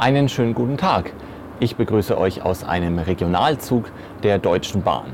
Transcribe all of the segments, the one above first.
Einen schönen guten Tag. Ich begrüße euch aus einem Regionalzug der Deutschen Bahn.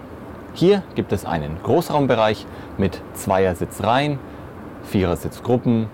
Hier gibt es einen Großraumbereich mit Zweiersitzreihen, Vierersitzgruppen,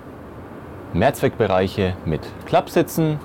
Mehrzweckbereiche mit Klappsitzen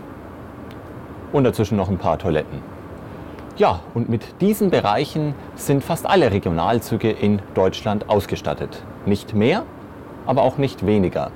und dazwischen noch ein paar Toiletten. Ja, und mit diesen Bereichen sind fast alle Regionalzüge in Deutschland ausgestattet. Nicht mehr, aber auch nicht weniger.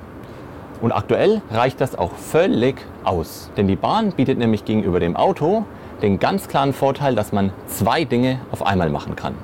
Und aktuell reicht das auch völlig aus. Denn die Bahn bietet nämlich gegenüber dem Auto den ganz klaren Vorteil, dass man zwei Dinge auf einmal machen kann.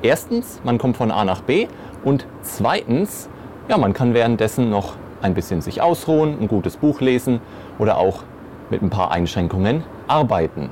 Erstens, man kommt von A nach B und zweitens, ja, man kann währenddessen noch ein bisschen sich ausruhen, ein gutes Buch lesen oder auch mit ein paar Einschränkungen arbeiten.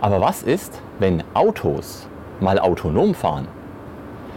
Aber was ist, wenn Autos mal autonom fahren?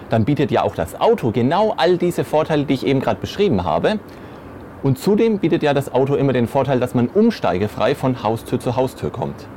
Dann bietet ja auch das Auto genau all diese Vorteile, die ich eben gerade beschrieben habe. Und zudem bietet ja das Auto immer den Vorteil, dass man umsteigefrei von Haustür zu Haustür kommt.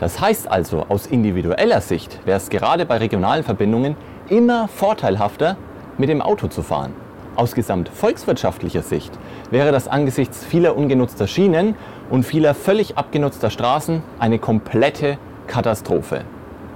Das heißt also, aus individueller Sicht wäre es gerade bei regionalen Verbindungen immer vorteilhafter, mit dem Auto zu fahren. Aus gesamt volkswirtschaftlicher Sicht wäre das angesichts vieler ungenutzter Schienen und vieler völlig abgenutzter Straßen eine komplette Katastrophe.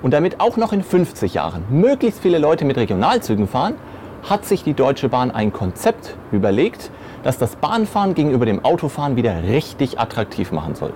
Und damit auch noch in 50 Jahren möglichst viele Leute mit Regionalzügen fahren, hat sich die Deutsche Bahn ein Konzept überlegt, das das Bahnfahren gegenüber dem Autofahren wieder richtig attraktiv machen soll.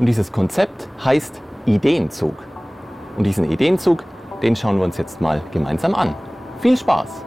Und dieses Konzept heißt Ideenzug. Und diesen Ideenzug, den schauen wir uns jetzt mal gemeinsam an. Viel Spaß!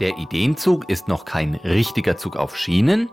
Der Ideenzug ist noch kein richtiger Zug auf Schienen,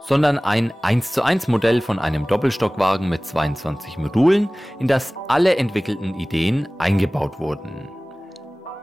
sondern ein 1 zu 1 Modell von einem Doppelstockwagen mit 22 Modulen, in das alle entwickelten Ideen eingebaut wurden.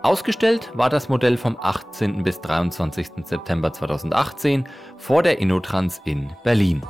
Ausgestellt war das Modell vom 18. bis 23. September 2018 vor der Innotrans in Berlin.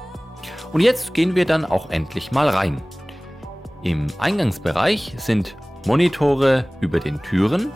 Und jetzt gehen wir dann auch endlich mal rein. Im Eingangsbereich sind Monitore über den Türen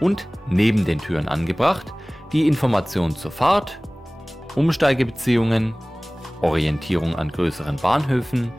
und neben den Türen angebracht, die Informationen zur Fahrt, Umsteigebeziehungen, Orientierung an größeren Bahnhöfen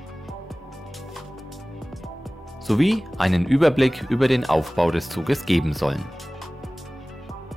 sowie einen Überblick über den Aufbau des Zuges geben sollen.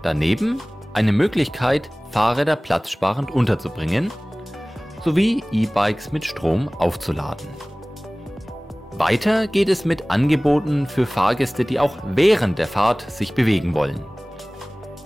Daneben eine Möglichkeit, Fahrräder platzsparend unterzubringen sowie E-Bikes mit Strom aufzuladen. Weiter geht es mit Angeboten für Fahrgäste, die auch während der Fahrt sich bewegen wollen.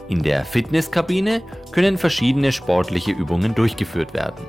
In der Fitnesskabine können verschiedene sportliche Übungen durchgeführt werden.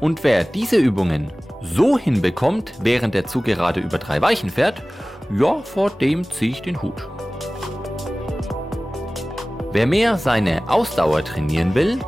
Und wer diese Übungen so hinbekommt, während der Zug gerade über drei Weichen fährt, ja, vor dem ziehe ich den Hut. Wer mehr seine Ausdauer trainieren will,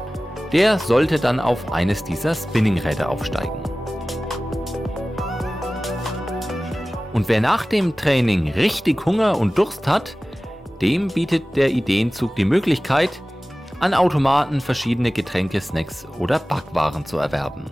der sollte dann auf eines dieser Spinningräder aufsteigen. Und wer nach dem Training richtig Hunger und Durst hat, dem bietet der Ideenzug die Möglichkeit, an Automaten verschiedene Getränke, Snacks oder Backwaren zu erwerben.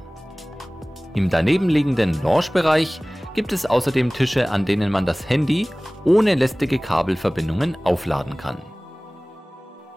Im danebenliegenden Lounge-Bereich gibt es außerdem Tische, an denen man das Handy ohne lästige Kabelverbindungen aufladen kann.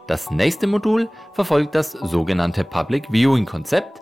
Das nächste Modul verfolgt das sogenannte Public Viewing Konzept,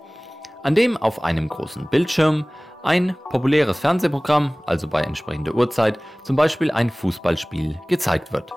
an dem auf einem großen Bildschirm ein populäres Fernsehprogramm, also bei entsprechender Uhrzeit, zum Beispiel ein Fußballspiel, gezeigt wird.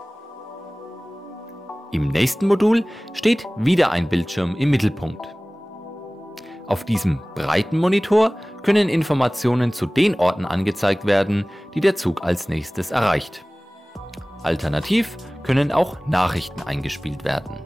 Im nächsten Modul steht wieder ein Bildschirm im Mittelpunkt. Auf diesem breiten Monitor können Informationen zu den Orten angezeigt werden, die der Zug als nächstes erreicht. Alternativ können auch Nachrichten eingespielt werden.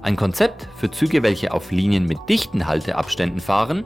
Ein Konzept für Züge, welche auf Linien mit dichten Halteabständen fahren,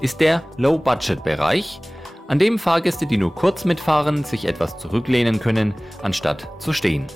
ist der Low-Budget-Bereich, an dem Fahrgäste, die nur kurz mitfahren, sich etwas zurücklehnen können, anstatt zu stehen.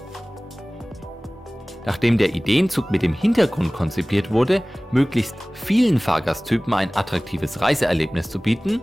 Nachdem der Ideenzug mit dem Hintergrund konzipiert wurde, möglichst vielen Fahrgasttypen ein attraktives Reiseerlebnis zu bieten,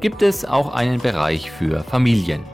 gibt es auch einen Bereich für Familien.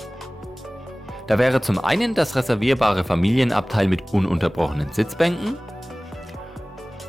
Da wäre zum einen das reservierbare Familienabteil mit ununterbrochenen Sitzbänken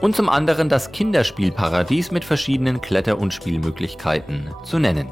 und zum anderen das Kinderspielparadies mit verschiedenen Kletter- und Spielmöglichkeiten zu nennen.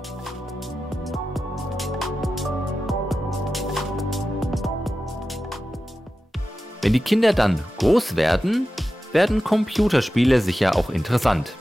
Wenn die Kinder dann groß werden, werden Computerspiele sicher auch interessant.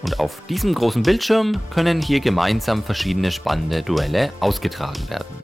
Und auf diesem großen Bildschirm können hier gemeinsam verschiedene spannende Duelle ausgetragen werden.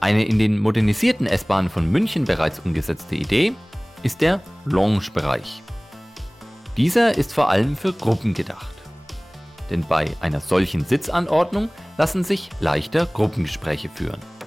Eine in den modernisierten S-Bahnen von München bereits umgesetzte Idee ist der Lounge-Bereich. Dieser ist vor allem für Gruppen gedacht. Denn bei einer solchen Sitzanordnung lassen sich leichter Gruppengespräche führen.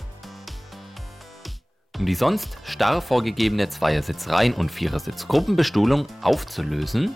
Um die sonst starr vorgegebene Zweiersitz-Reihen- und Vierersitz-Gruppenbestuhlung aufzulösen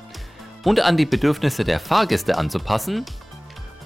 und an die Bedürfnisse der Fahrgäste anzupassen,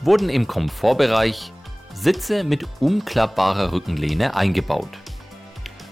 wurden im Komfortbereich Sitze mit umklappbarer Rückenlehne eingebaut.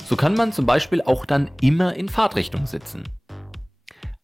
So kann man zum Beispiel auch dann immer in Fahrtrichtung sitzen.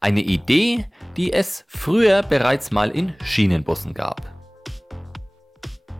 Eine Idee, die es früher bereits mal in Schienenbussen gab.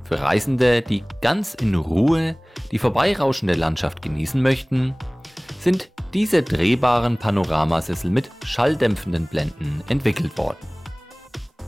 Für Reisende, die ganz in Ruhe die vorbeirauschende Landschaft genießen möchten, sind diese drehbaren Panoramasessel mit schalldämpfenden Blenden entwickelt worden.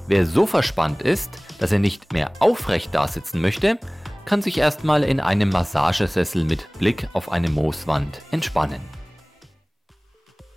Wer so verspannt ist, dass er nicht mehr aufrecht dasitzen möchte, kann sich erstmal in einem Massagesessel mit Blick auf eine Mooswand entspannen.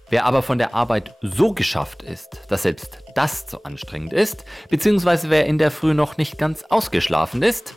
Wer aber von der Arbeit so geschafft ist, dass selbst das zu anstrengend ist, beziehungsweise wer in der Früh noch nicht ganz ausgeschlafen ist,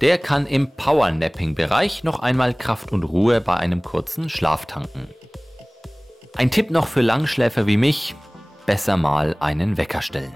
der kann im Powernapping-Bereich noch einmal Kraft und Ruhe bei einem kurzen Schlaf tanken. Ein Tipp noch für Langschläfer wie mich, besser mal einen Wecker stellen.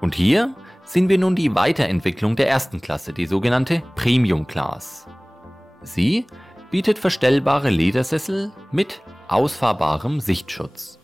Und hier sehen wir nun die Weiterentwicklung der ersten Klasse, die sogenannte Premium Class. Sie bietet verstellbare Ledersessel mit ausfahrbarem Sichtschutz.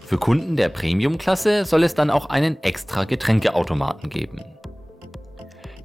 Für Kunden der Premium-Klasse soll es dann auch einen extra Getränkeautomaten geben.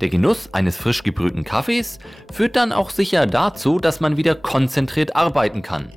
Der Genuss eines frisch gebrühten Kaffees führt dann auch sicher dazu, dass man wieder konzentriert arbeiten kann.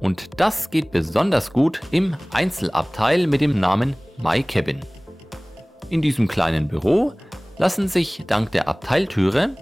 Und das geht besonders gut im Einzelabteil mit dem Namen My Cabin. In diesem kleinen Büro lassen sich dank der Abteiltüre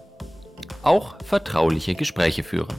auch vertrauliche Gespräche führen.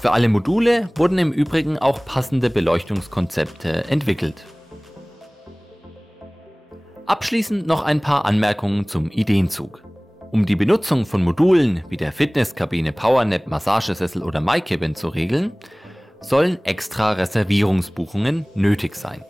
Für alle Module wurden im Übrigen auch passende Beleuchtungskonzepte entwickelt. Abschließend noch ein paar Anmerkungen zum Ideenzug. Um die Benutzung von Modulen wie der Fitnesskabine, Powernap, Massagesessel oder MyCabin zu regeln, sollen extra Reservierungsbuchungen nötig sein.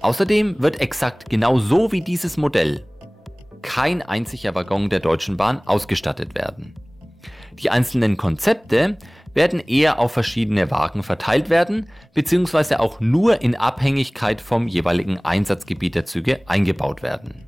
Außerdem wird exakt genau so wie dieses Modell kein einziger Waggon der Deutschen Bahn ausgestattet werden. Die einzelnen Konzepte werden eher auf verschiedene Wagen verteilt werden, beziehungsweise auch nur in Abhängigkeit vom jeweiligen Einsatzgebiet der Züge eingebaut werden.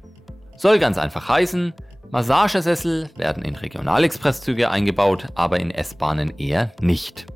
Soll ganz einfach heißen, Massagesessel werden in Regionalexpresszüge eingebaut, aber in S-Bahnen eher nicht.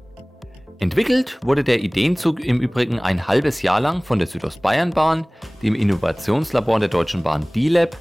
Entwickelt wurde der Ideenzug im Übrigen ein halbes Jahr lang von der Südostbayernbahn, dem Innovationslabor der Deutschen Bahn D-Lab,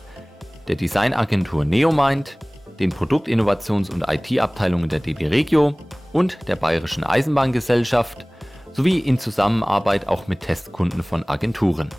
der Designagentur Neomind, den Produktinnovations- und IT-Abteilungen der DB Regio und der Bayerischen Eisenbahngesellschaft sowie in Zusammenarbeit auch mit Testkunden von Agenturen.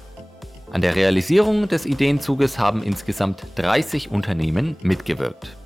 An der Realisierung des Ideenzuges haben insgesamt 30 Unternehmen mitgewirkt.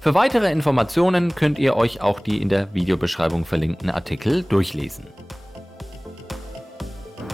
Für weitere Informationen könnt ihr euch auch die in der Videobeschreibung verlinkten Artikel durchlesen.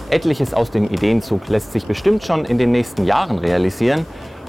Etliches aus dem Ideenzug lässt sich bestimmt schon in den nächsten Jahren realisieren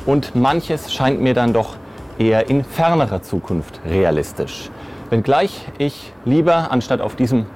und manches scheint mir dann doch eher in fernerer Zukunft realistisch. Wenngleich ich lieber anstatt auf diesem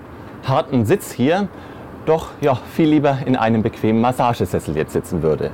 harten Sitz hier doch ja, viel lieber in einem bequemen Massagesessel jetzt sitzen würde.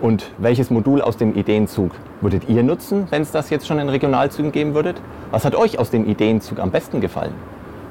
Und welches Modul aus dem Ideenzug würdet ihr nutzen, wenn es das jetzt schon in Regionalzügen geben würdet? Was hat euch aus dem Ideenzug am besten gefallen?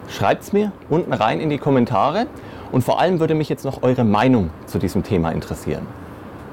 Schreibt es mir unten rein in die Kommentare und vor allem würde mich jetzt noch eure Meinung zu diesem Thema interessieren.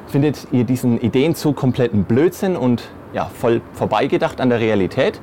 Findet ihr diesen Ideenzug kompletten Blödsinn und ja, voll vorbeigedacht an der Realität?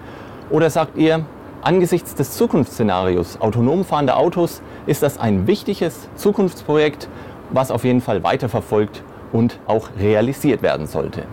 Oder sagt ihr, angesichts des Zukunftsszenarios autonom fahrende Autos ist das ein wichtiges Zukunftsprojekt, was auf jeden Fall weiterverfolgt und auch realisiert werden sollte.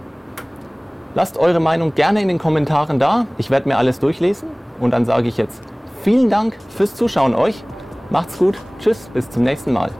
Lasst eure Meinung gerne in den Kommentaren da. Ich werde mir alles durchlesen und dann sage ich jetzt vielen Dank fürs Zuschauen euch. Macht's gut. Tschüss, bis zum nächsten Mal.